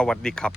สวัสดีครับ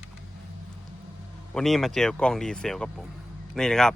วันนี้มาเจอกล้องดีเซลครับผม นี่นะครับ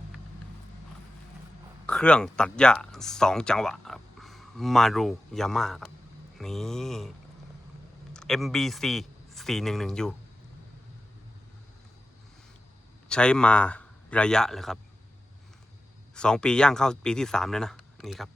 เครื่องตัดหญ้าสองจังหวะครับมารูยาม่าครับ นี่ MBC 411U ใช้มาระยะเลยครับสองปีย่างเข้าปีที่สามแล้วนะ นี่ครับ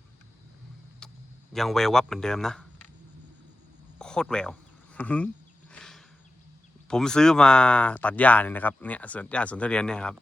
ยังเวลวับเหมือนเดิมนะ โคตรแวว ผมซื้อมาตัดหญ้าเนี่ยนะครับเนี่ยสวนหญ้าสวนทุเรียนเนี่ยครับ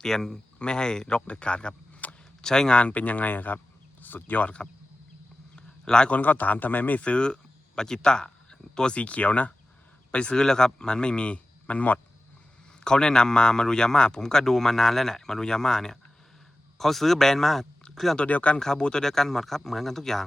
เตียนไม่ให้รกเด็ดขาดครับ ใช้งานเป็นยังไงครับ สุดยอดครับ หลายคนก็ถามทำไมไม่ซื้อบาจิต้าตัวสีเขียวนะ ไปซื้อแล้วครับ มันไม่มีมันหมด เขาแนะนำมามารุยาม่าผมก็ดูมานานแล้วแหละมารุยาม่าเนี่ยเขาซื้อแบรนด์มาเครื่องตัวเดียวกันคาบูตัวเดียวกันหมดครับเหมือนกันทุกอย่าง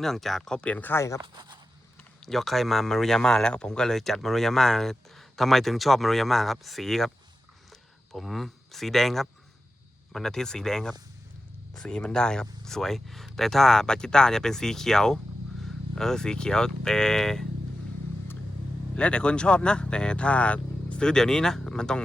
เนื่องจากเขาเปลี่ยนค่ายครับ ยกใครมามารุยาม่าแล้ว ผมก็เลยจัดมารุยาม่าทำไมถึงชอบมารุยาม่าครับ สีครับ ผมสีแดงครับวันอาทิตย์สีแดงครับ สีมันได้ครับ สวย แต่ถ้าบาจิต้าจะเป็นสีเขียว เออ สีเขียวแต่แล้วแต่คนชอบนะ แต่ถ้าซื้อเดี๋ยวนี้นะ มันต้อง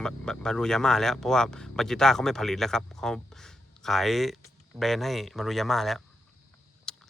บารุยาม่าแล้ว เพราะว่าบาจิต้าเขาไม่ผลิตแล้วครับเขาขายแบรนด์ให้มารุยาม่าแล้ว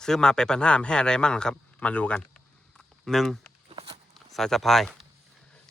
ซื้อมาไปพันห้าให้อะไรมั่งนะครับ มาดูกัน หนึ่งสายสะพาย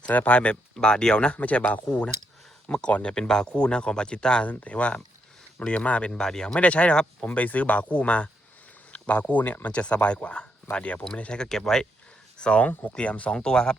สายสะพายแบบบาเดียวนะ ไม่ใช่บาคู่นะ เมื่อก่อนเนี่ยเป็นบาคู่นะของบาจิต้าแต่ว่ามาริยาม่าเป็นบาเดียว ไม่ได้ใช้ครับ ผมไปซื้อบาคู่มาบาคู่เนี่ยมันจะสบายกว่าบาเดียว ผมไม่ได้ใช้ก็เก็บไว้สองหกเหลี่ยมสองตัวครับ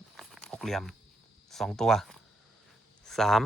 หกเหลี่ยมสองตัวสาม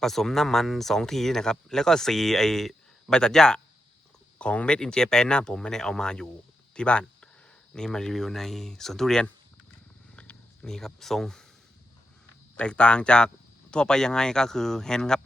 ผสมน้ำมันสองทีนะครับ แล้วก็สี่ไอใบตัดหญ้าของเม็ดอินเจแปนนะผมไม่ได้เอามาอยู่ที่บ้าน นี่มารีวิวในสวนทุเรียน นี่ครับทรง แตกต่างจากทั่วไปยังไงก็คือแฮนด์ครับ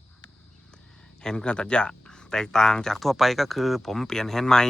แฮนด์เครื่องตัดหญ้าแตกต่างจากทั่วไปก็คือ ผมเปลี่ยนแฮนด์ใหม่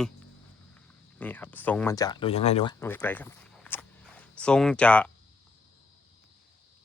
นี่ครับทรงมันจะดูยังไงดีวะดูไกลๆครับ ทรงจะ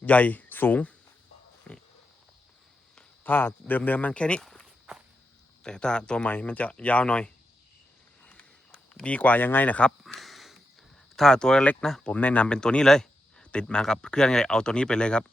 ใหญ่สูง ถ้าเดิมๆมันแค่นี้ แต่ถ้าตัวใหม่มันจะยาวหน่อย ดีกว่ายังไงนะครับ ถ้าตัวเล็กนะ ผมแนะนำเป็นตัวนี้เลย ติดมากับเครื่องใหญ่เอาตัวนี้ไปเลยครับ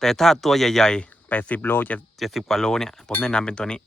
แต่ถ้าตัวใหญ่ๆ 80 โลเจ็ดสิบกว่าโลเนี่ย ผมแนะนำเป็นตัวนี้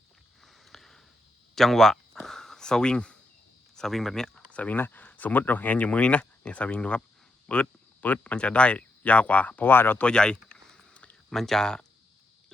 จังหวะสวิงสวิงแบบนี้สวิงนะ สมมติเราเห็นอยู่มือนี้นะเนี่ยสวิงดูครับปื๊ดปื๊ดมันจะได้ยาวกว่า เพราะว่าเราตัวใหญ่ มันจะ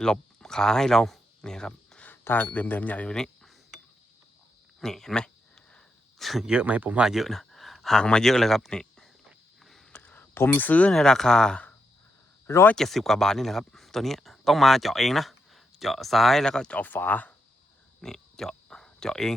หลบขาให้เราเนี่ยครับ ถ้าเดิมๆใหญ่อยู่นี้นี่เห็นไหมเยอะไหมผมว่าเยอะนะ ห่างมาเยอะเลยครับนี่ ผมซื้อในราคาร้อยเจ็ดสิบกว่าบาทนี่แหละครับ ตัวนี้ต้องมาเจาะเองนะ เจาะซ้ายแล้วก็เจาะฝา นี่เจาะเจาะเอง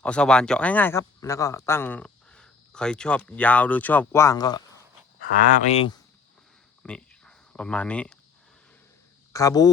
เอาสว่านเจาะง่ายๆครับ แล้วก็ตั้งใครชอบยาวหรือชอบกว้างก็หาเอง นี่ประมาณนี้ คาบู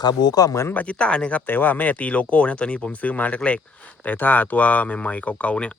คาบูก็เหมือนบาจิต้าเนี่ยครับ แต่ว่าไม่ได้ตีโลโก้นะตัวนี้ผมซื้อมาเล็กๆ แต่ถ้าตัวใหม่ๆเก่าๆเนี่ย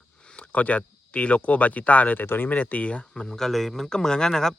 เขาจะ ตีโลโก้บาจิต้าเลยแต่ตัวนี้ไม่ได้ตีครับมันก็เลยมันก็เหมือนกันนะครับ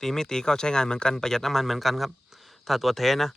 ตีไม่ตีก็ใช้งานเหมือนกันประหยัดน้ำมันเหมือนกันครับ ถ้าตัวแท้นะ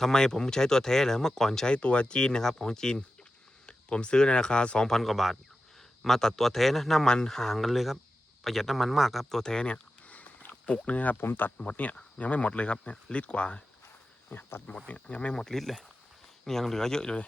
ทำไมผมใช้ตัวแท้เหรอเมื่อก่อนใช้ตัวจีนนะครับของจีน ผมซื้อในราคาสองพันกว่าบาท มาตัดตัวแท้นะน้ำมันห่างกันเลยครับ ประหยัดน้ำมันมากครับตัวแท้เนี่ยปุกนึงครับผมตัดหมดเนี่ยยังไม่หมดเลยครับเนี่ยลิตรกว่าเนี่ยตัดหมดเนี่ยยังไม่หมดลิตรเลยนี่ยังเหลือเยอะเลย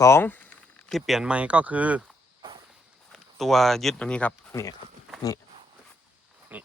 สองที่เปลี่ยนใหม่ก็คือ ตัวยึดตัวนี้ครับนี่ครับนี่นี่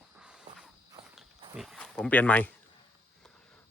นี่ผมเปลี่ยนใหม่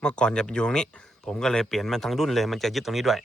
เมื่อก่อนจะอยู่ตรงนี้ ผมก็เลยเปลี่ยนมันทั้งดุนเลย มันจะยึดตรงนี้ด้วย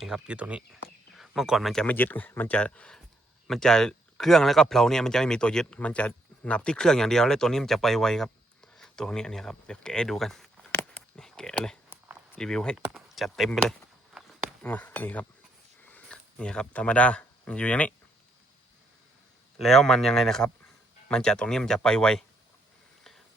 นี่ครับยึดตรงนี้ เมื่อก่อนมันจะไม่ยึดมันจะมันจะเครื่องแล้วก็เพลาเนี่ยมันจะไม่มีตัวยึด มันจะหนับที่เครื่องอย่างเดียว แล้วตัวนี้มันจะไปไวครับ ตัวนี้เนี่ยครับเดี๋ยวแกะดูกันนี่แกะเลยรีวิวให้จัดเต็มไปเลยมานี่ครับนี่ครับธรรมดามันอยู่อย่างนี้ แล้วมันยังไงนะครับ มันจะตรงนี้มันจะไปไว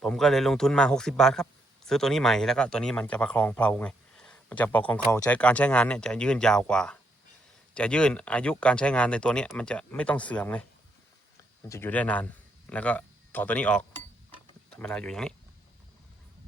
ผมก็เลยลงทุนมา 60 บาทครับ ซื้อตัวนี้ใหม่แล้วก็ตัวนี้มันจะประคองเพลาไง มันจะประคองเพลาใช้การใช้งานเนี่ยจะยืนยาวกว่า จะยืนอายุการใช้งานในตัวนี้มันจะไม่ต้องเสื่อมไง มันจะอยู่ได้นาน แล้วก็ถอดตัวนี้ออก ธรรมดาอยู่อย่างนี้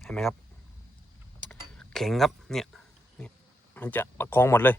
เห็นไหมครับ เข็งครับ เนี่ยเนี่ยมันจะประคองหมดเลย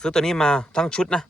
ซื้อตัวนี้มาทั้งชุดนะ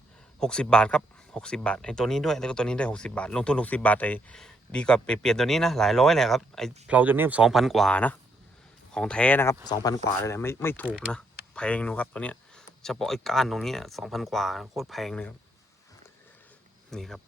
หกสิบาทครับ หกสิบาทไอ้ตัวนี้ด้วยแล้วก็ตัวนี้ได้หกสิบาท ลงทุนหกสิบาทแต่ดีกว่าไปเปลี่ยนตัวนี้นะหลายร้อยเลยครับไอเพลาตัวนี้สองพันกว่านะ ของแท้นะครับสองพันกว่าเลยแหละไม่ไม่ถูกนะแพงนูครับตัวเนี้ยเฉพาะไอ้ก้านตรงนี้สองพันกว่าโคตรแพงเลยครับนี่ครับ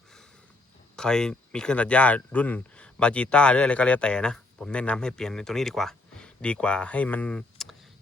ใครมีเครื่องตัดหญ้ารุ่นบาจิต้าหรืออะไรก็แล้วแต่นะผมแนะนำให้เปลี่ยนในตัวนี้ดีกว่า ดีกว่าให้มัน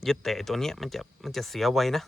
ยึดแต่ตัวนี้มันจะมันจะเสียไวนะ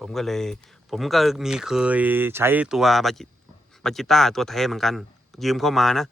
ผมก็เลย ผมก็มีเคยใช้ตัวบาจิบาจิต้าตัวแท้เหมือนกัน ยืมเข้ามานะ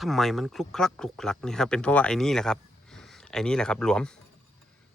ทำไมมันคลุกคลักคลุกคลักเนี่ยครับเป็นเพราะว่าไอ้นี่แหละครับไอ้นี่แหละครับหลวม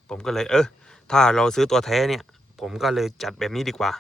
ผมก็เลยเออ ถ้าเราซื้อตัวแท้เนี่ย ผมก็เลยจัดแบบนี้ดีกว่า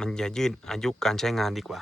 มันจะยืดอายุการใช้งานดีกว่า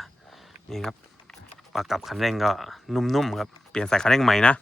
นี่ครับปากกับคันเร่งก็นุ่มๆครับเปลี่ยนสายคันเร่งใหม่นะ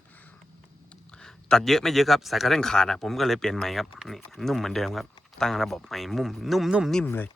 ตัดเยอะไม่เยอะครับสายคันเร่งขาดอะผมก็เลยเปลี่ยนใหม่ครับนี่นุ่มเหมือนเดิมครับ ตั้งระบบใหม่มุ่มนุ่มนุ่มนิ่มเลย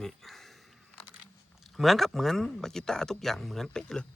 นี่เหมือนครับเหมือนบาจิต้าทุกอย่างเหมือนเป๊ะเลย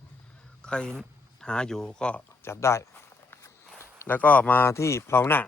ใครหาอยู่ก็จัดได้ แล้วก็มาที่เพลาหน้า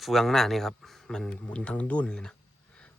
เฟืองหน้านี่ครับ มันหมุนทั้งดุนเลยนะ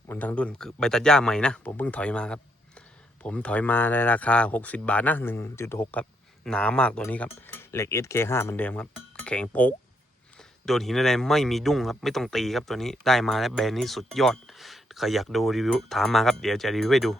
หมุนทั้งดุนคือใบตัดหญ้าใหม่นะผมเพิ่งถอยมาครับ ผมถอยมาในราคา 60 บาทนะ1.6 ครับ หนามากตัวนี้ครับเหล็ก SK5 เหมือนเดิมครับ แข็งโป๊ก โดนหินอะไรไม่มีดุ้งครับไม่ต้องตีครับตัวนี้ได้มาแล้วแบรนด์นี้สุดยอดใครอยากดูรีวิวถามมาครับเดี๋ยวจะรีวิวให้ดู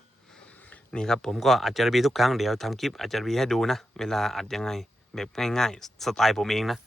นี่ครับผมก็อัดจะรีวิวทุกครั้งเดี๋ยวทำคลิปอัดจะรีวิวให้ดูนะ เวลาอัดยังไงแบบง่ายๆ สไตล์ผมเองนะ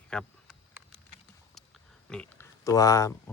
นี่ครับนี่ตัว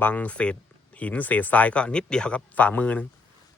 บังเศษหินเศษทรายก็นิดเดียวครับฝ่ามือหนึ่ง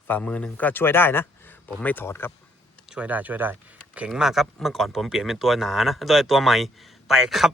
ฝ่ามือหนึ่งก็ช่วยได้นะ ผมไม่ถอดครับช่วยได้ช่วยได้แข็งมากครับเมื่อก่อนผมเปลี่ยนเป็นตัวหนานะโดยตัวใหม่แตกครับ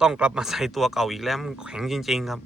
ต้องกลับมาใส่ตัวเก่าอีกแล้วมันแข็งจริง ๆ ครับ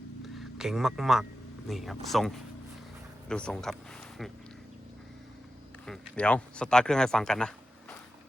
แข็งมาก ๆ นี่ครับทรงดูทรงครับนี่เดี๋ยวสตาร์ทเครื่องให้ฟังกันนะ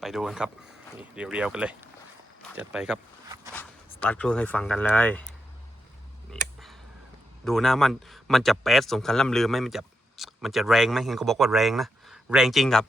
ไปดูกันครับนี่เรียวๆกันเลยจัดไปครับสตาร์ทเครื่องให้ฟังกันเลยนี่ดูนะมันมันจะแป๊ดสมคัญล่ำลือไหมมันจะมันจะแรงไหมเห็นเขาบอกว่าแรงนะแรงจริงครับ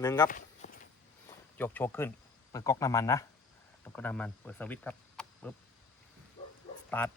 หนึ่งครับยกโชคขึ้นเปิดก๊อกน้ำมันนะ แล้วก็น้ำมันเปิดสวิตช์ครับปึ๊บสตาร์ท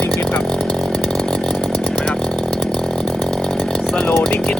นิ่งกิฟครับเห็นไหมครับสโลนิ่งกิฟ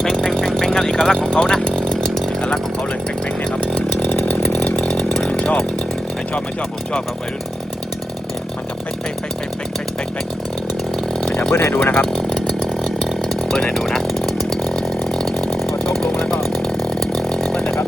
เป้งเป้งเป้งเป้งครับเอกลักษณ์ของเขานะเอกลักษณ์ของเขาเลยเป้งเป้งเนี่ยครับวัยรุ่นชอบใครชอบไม่ชอบผมชอบครับวัยรุ่นเนี่ยมันจะเป้งเป้งเป้งเป้งเป้งเป้งเป้งเป้งเดี๋ยวจะเบิ้ลให้ดูนะครับ เบิ้ลให้ดูนะพอจบลงแล้วก็เบิ้ลนะครับ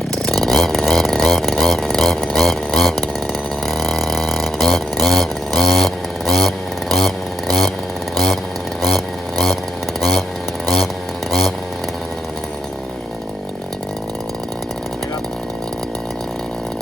นะครับ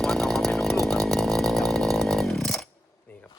ฟันออกมาเป็นลูกๆครับนี่ครับ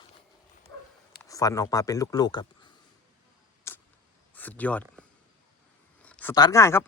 ฟันออกมาเป็นลูกๆครับ สุดยอด สตาร์ทง่ายครับ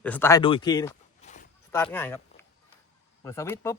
เดี๋ยวสตาร์ทดูอีกทีนึงสตาร์ทง่ายครับ เปิดสวิตช์ปุ๊บ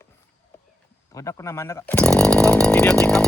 กดดักก็น้ำมันแล้วก็ทีเดียวติดครับ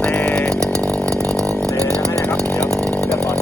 แต่แต่ยังไงนะครับ เดี๋ยวเลือกก่อน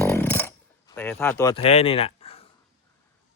แต่ถ้าตัวแท้นี่นะ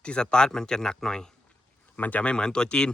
ที่สตาร์ทมันจะหนักหน่อย มันจะไม่เหมือนตัวจีน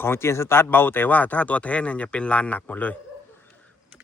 ของจีนสตาร์ทเบาแต่ว่าถ้าตัวแท้เนี่ยจะเป็นลานหนักหมดเลย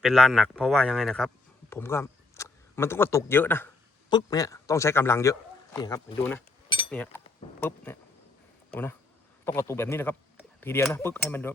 เป็นลานหนักเพราะว่ายังไงนะครับ ผมก็มันต้องกระตุกเยอะนะปึ๊กเนี่ยต้องใช้กำลังเยอะนี่ครับดูนะเนี่ยปึ๊บเนี่ยดูนะต้องกระตุกแบบนี้นะครับ ทีเดียวนะปึ๊กให้มันดู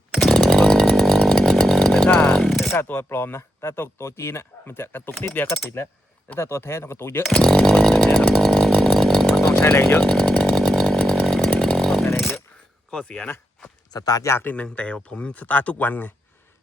แต่ถ้าแต่ถ้าตัวปลอมนะถ้าตัวตัวจีนน่ะมันจะกระตุกนิดเดียวก็ติดแล้วแต่ถ้าตัวแท้ต้องกระตุกเยอะมันต้องใช้แรงเยอะต้องอะไรงเยอะข้อเสียนะสตาร์ทยากนิดนึงแต่ผมสตาร์ททุกวันไง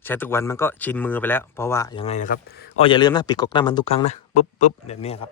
ใช้ทุกวันมันก็ชินมือไปแล้ว เพราะว่ายังไงนะครับอ๋ออย่าลืมนะปิดก๊อกน้ำมันทุกครั้งนะปุ๊บปุ๊บแบบนี้ครับ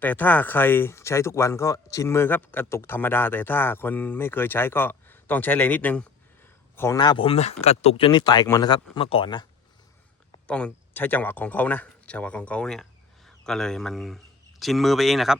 แต่ถ้าใครใช้ทุกวันก็ชินมือครับกระตุกธรรมดา แต่ถ้าคนไม่เคยใช้ก็ต้องใช้แรงนิดนึงของหน้าผมนะกระตุกจนนี่แตกหมดนะครับ เมื่อก่อนนะ ต้องใช้จังหวะของเขานะจังหวะของเขาเนี่ย ก็เลยมันชินมือไปเองนะครับ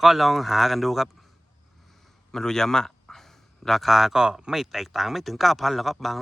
ก็ลองหากันดูครับมารุยามะ ราคาก็ไม่แตกต่างไม่ถึง 9,000หรอกครับบาง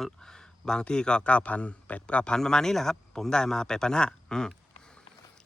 บางที่ก็เก้าพันแปดเก้าพันประมาณนี้แหละครับ ผมได้มา8,500อืม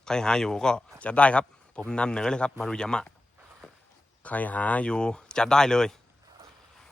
ใครหาอยู่ก็จะได้ครับ ผมนำเหนือเลยครับมารุยามะใครหาอยู่จะได้เลย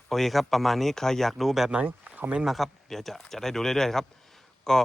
โอเคครับ ประมาณนี้ใครอยากดูแบบไหนคอมเมนต์มาครับ เดี๋ยวจะจะได้ดูเรื่อยๆครับ ก็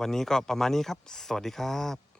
วันนี้ก็ประมาณนี้ครับ สวัสดีครับ